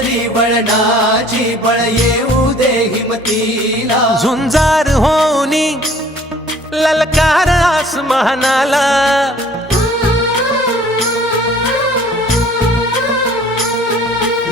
पंढरी वळणाची बळ येऊ दे हिमतीला. झुंजार होनी ललकार आसमानाला.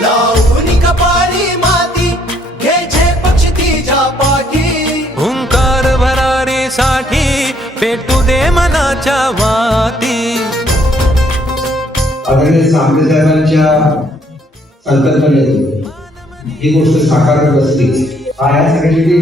लावून कपाळी माती घे पक्ष तिच्या पाठी. हुंकार भरारीसाठी पेटू दे मनाच्या वाती. संकल्पनेतून ही गोष्ट साकार होत असते हा या सगळ्याची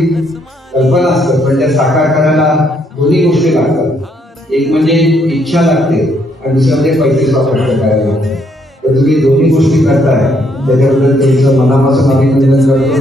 कल्पना असतं पण त्या साकार करायला दोन्ही गोष्टी लागतात. एक म्हणजे इच्छा लागते आणि दुसरं म्हणजे पैसे स्वापष्ट करायला. लागतात तर तुम्ही दोन्ही गोष्टी करताय त्याच्याबद्दल तुमचं मनापासून अभिनंदन करतो.